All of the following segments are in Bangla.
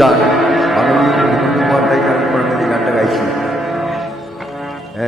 গান। গানটা গাইছি।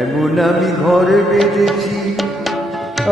এমন আমি ঘরে বেঁধেছি,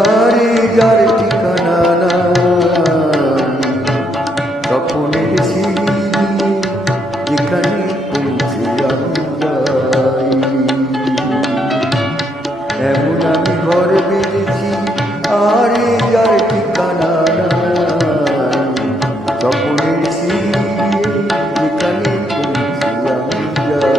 আরে যার ঠিকানা না তখন এসেছি যেখানে পৌঁছে আমি।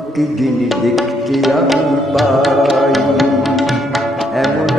প্রতিদিন দেখতে আমি পাই। এমন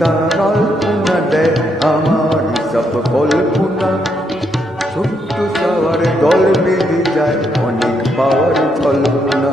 তার অল্পনা দেয় আমার সব কল্পনা। ছোট্ট সবার দল বেঁধে যায় অনেক পাওয়ার কল্পনা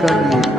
Kanye.